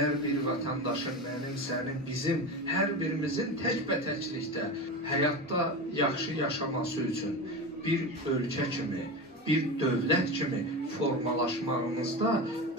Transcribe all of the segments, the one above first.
hər bir vətəndaşın, mənim, sənin, bizim, hər birimizin təkbətəklikdə həyatda yaxşı yaşaması üçün bir ölkə kimi, bir dövlət kimi formalaşmağımızda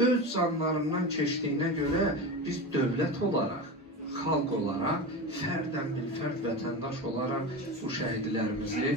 öz canlarından keçdiyinə görə biz dövlət olaraq, xalq olaraq, fərdən bir fərd vətəndaş olaraq bu şəhidlərimizi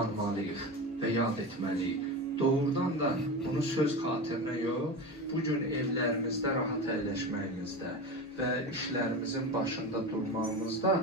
anmalıyıq və yad etməliyik. Doğrudan da bunu söz xatirinə yox, bu gün evlərimizdə rahat əyləşməyimizdə və işlərimizin başında durmağımızda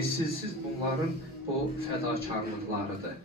misilsiz bunların o fədakarlıqlarıdır.